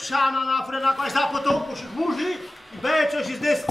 siana na frenakłaś za potopu się chmurzy i B coś z.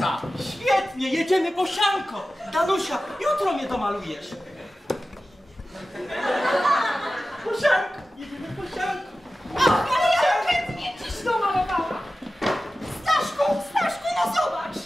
Świetnie, jedziemy po sianko. Danusia, jutro mnie domalujesz. Po sianko, jedziemy po sianko. Ach, ale ja chętnie dziś domalowałam. Staszku, Staszku, no zobacz.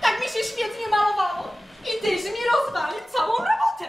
Tak mi się świetnie malowało. I tyś mi rozwalił całą robotę.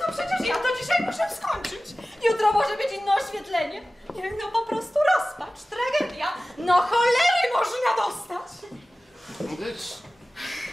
No przecież ja to dzisiaj muszę skończyć. Jutro może być inne oświetlenie. Nie, no po prostu rozpacz, tragedia. No cholery można dostać.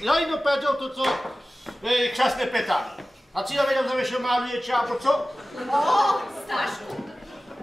No i no powiedział to co e, krzesne pytanie. A czy ja wiedział, że się malujecie albo co? O, Staszku,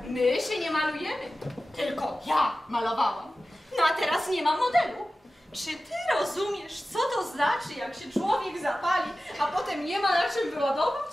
my się nie malujemy, tylko ja malowałam. No a teraz nie mam modelu. Czy ty rozumiesz, co to znaczy, jak się człowiek zapali, a potem nie ma na czym wyładować?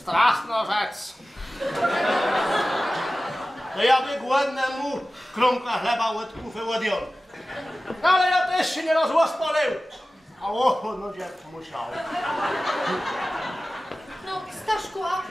Straszna rzecz. No ja by głodnemu kromka chleba łydków wyłodził. No ale ja też się nie rozłospolił. A o, no dziecko musiał. No, Staszku, a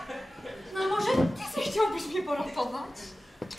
no może ty zechciałbyś mnie poratować?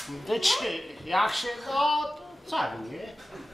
Dycie, jak się no, to wcale nie.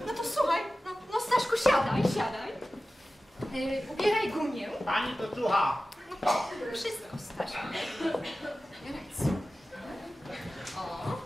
No to słuchaj, no, no Staszku, siadaj, siadaj. Yy, ubieraj gumię. Pani to słucha. No, wszystko, Staszku. Rec. O.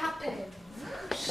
Kapelusz.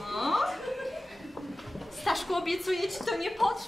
O. Staszku, obiecuję ci, to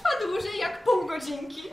potrwa dłużej jak pół godzinki.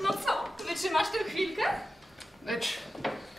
No co, wytrzymasz tę chwilkę? Lecz,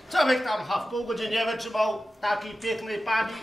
co wy tam ha, w pół godziny wytrzymał takiej pięknej pani?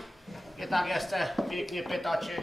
I tak jeszcze pięknie pytacie.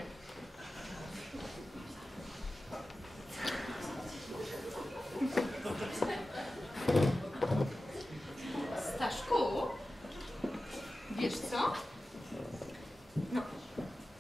Staszku, wiesz co? No,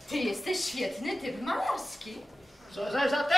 ty jesteś świetny typ malarski. Co za, za ty?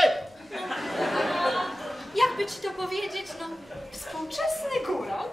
Jakby ci to powiedzieć, no, współczesny góral.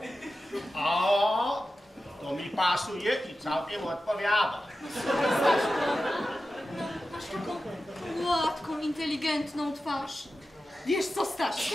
O, to mi pasuje i całkiem odpowiada. Staszku, no, masz taką gładką, inteligentną twarz. Wiesz co, Staszku?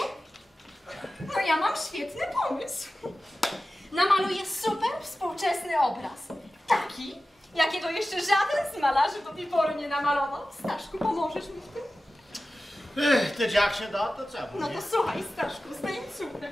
No ja mam świetny pomysł. Namaluję super współczesny obraz. Taki, jakiego jeszcze żaden z malarzy do tej pory nie namalował. Staszku, pomożesz mi w tym? Ech, ty jak się da, to co? No to słuchaj, Staszku, z tańcówek.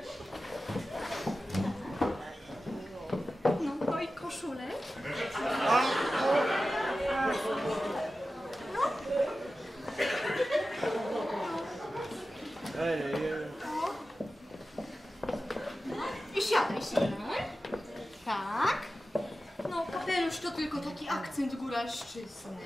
No, no i koszulę. No. O. I siadaj, siadaj. Tak. No, kapelusz to tylko taki akcent góralszczyzny.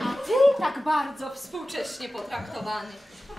A ty tak bardzo współcześnie potraktowany.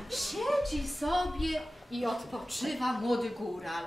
Siedzi sobie i odpoczywa młody góral.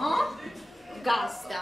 O, gazda.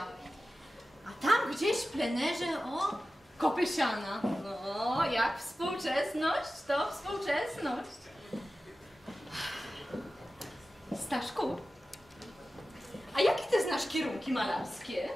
A tam gdzieś w plenerze, o, kopysiana. No, jak współczesność, to współczesność. Staszku, a jakie ty znasz kierunki malarskie?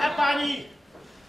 A pani,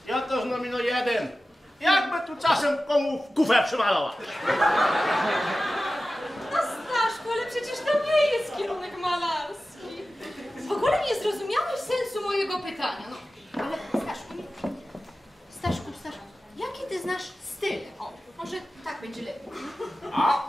ja to znam no jeden. Jakby tu czasem komu w kufę przymalować. No Staszku, ale przecież to nie jest kierunek malarski. W ogóle nie zrozumiałeś sensu mojego pytania. No, ale Staszku, nie... Staszku, Staszku, jakie ty znasz style? O, może tak będzie lepiej. A?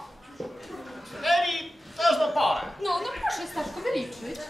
Eli, to jest do porę. No, no proszę Staszku wyliczyć.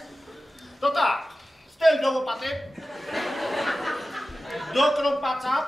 To tak, styl do łopaty, do krąpaca,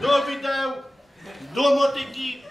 do wideł, do motyki,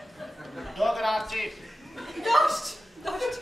do gracy. Dość, dość.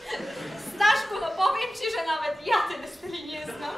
Staszku, no powiem ci, że nawet ja tyle styli nie znam.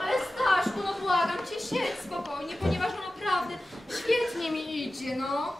Ale Staszku, no błagam cię, siedź spokojnie, ponieważ no naprawdę świetnie mi idzie, no.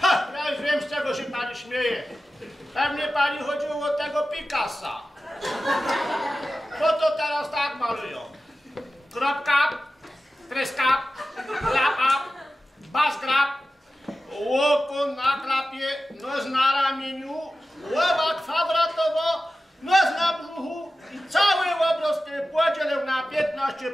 Ha, ja już wiem, z czego się pani śmieje. Pewnie pani chodziło o tego Picassa.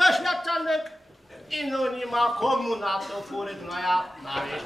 doświadczalnych i no nie ma komu na to fury gnoja nawieść.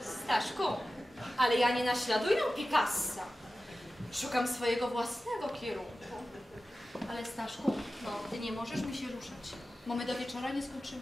Staszku, ale ja nie naśladuję Picassa. Szukam swojego własnego kierunku. Ale Staszku, no, ty nie możesz mi się ruszać bo my do wieczora nie skończymy.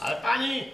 Ale pani,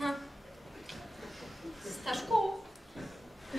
Ha. Staszku, e,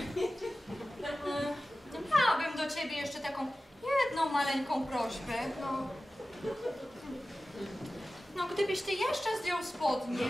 miałabym do ciebie jeszcze taką jedną maleńką prośbę. No, no gdybyś ty jeszcze zdjął spodnie.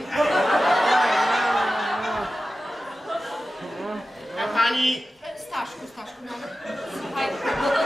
a pani, E, Staszku, Staszku, no słuchaj, bo do tej...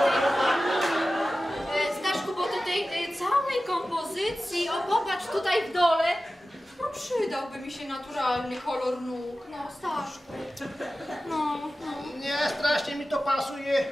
e, Staszku, bo do tej e, całej kompozycji, o popatrz tutaj w dole, no przydałby mi się naturalny kolor nóg, no Staszku. No, no. nie strasznie mi to pasuje.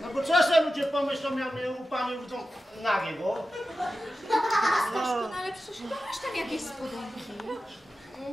No bo co se ludzie pomyślą, jak mnie u pani widzą nagiego? Staszku, no ale przecież chyba masz tam jakieś spodenki.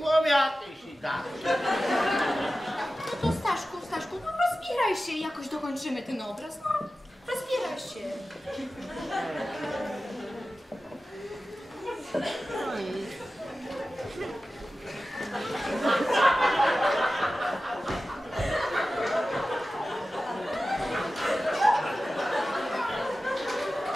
No jakieś i tak. No to Staszku, Staszku, no rozbieraj się i jakoś dokończymy ten obraz, no. Rozbieraj się.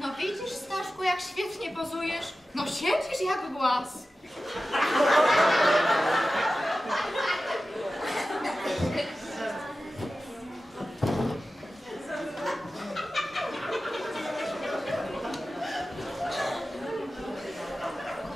No widzisz, Staszku, jak świetnie pozujesz? No siedzisz jak głaz.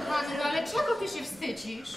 Kochany, no ale czego ty się wstydzisz?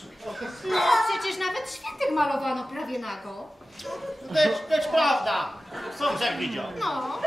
No przecież nawet świętych malowano prawie nago. Też, też prawda. Są jak widział. No.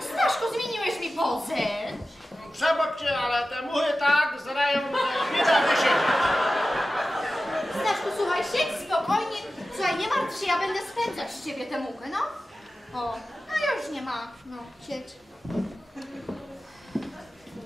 Staszku, pozę. Przebaczcie, ale te muchy tak zrają, że nie da wysiedzieć. Staszku, słuchaj, siedź spokojnie. Słuchaj, nie martw się, ja będę spędzać z ciebie tę muchę, no. O, no już nie ma. No, siedź.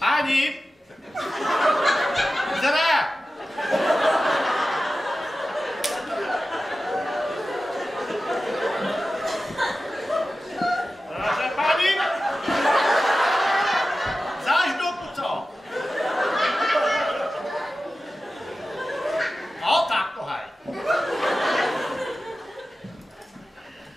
Pani!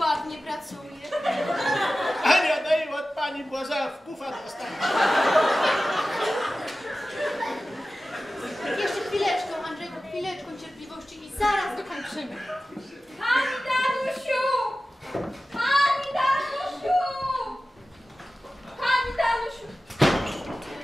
ładnie pracuje. Ania, daj od pani Błaza w kufa dostać. Jeszcze chwileczkę, Andrzeju, chwileczką cierpliwości i zaraz dokończymy. Pani Danusiu! Pani Danusiu! Pani Danusiu!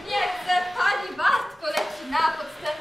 Nie chcę, pani Bartko leci na podstęp.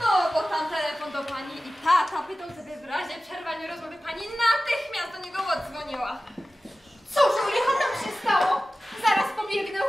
No, bo tam telefon do pani i tata pytał, żeby razie przerwania rozmowy pani natychmiast do niego odzwoniła. Cóż, Ulicho, tam się stało? Zaraz pobiegnę.